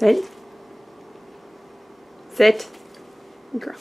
Sit. Sit. Girl.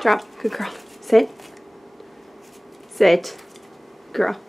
Drop. Good girl. Sit. Sit. Girl.